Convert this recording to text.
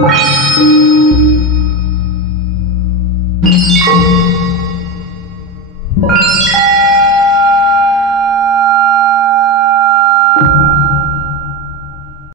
you.